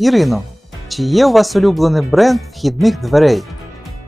Ірино, чи є у вас улюблений бренд вхідних дверей?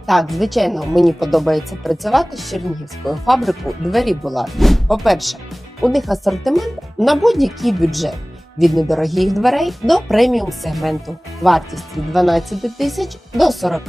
Так, звичайно, мені подобається працювати з чернігівською фабрикою двері Булат. По-перше, у них асортимент на будь-який бюджет від недорогих дверей до преміум сегменту. Вартість від 12 тисяч до 40.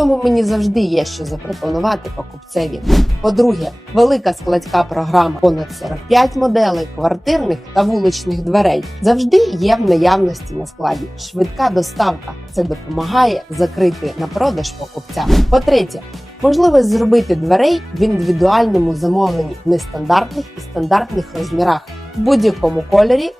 Тому мені завжди є що запропонувати покупцеві. По-друге, велика складська програма понад 45 моделей квартирних та вуличних дверей завжди є в наявності на складі. Швидка доставка це допомагає закрити на продаж покупця. По-третє, можливість зробити дверей в індивідуальному замовленні в нестандартних і стандартних розмірах в будь-якому кольорі,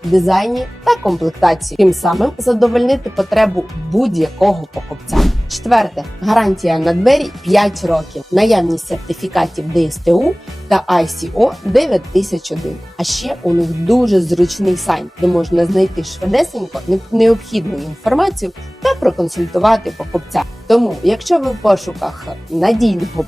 дизайні та комплектації, тим самим задовольнити потребу будь-якого покупця. Четверте, гарантія на двері 5 років, наявність сертифікатів ДСТУ та ICO 9001. А ще у них дуже зручний сайт, де можна знайти швидесенько необхідну інформацію та проконсультувати покупця. Тому, якщо ви в пошуках надійного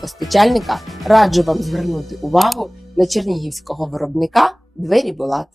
постачальника, раджу вам звернути увагу на чернігівського виробника двері Булат.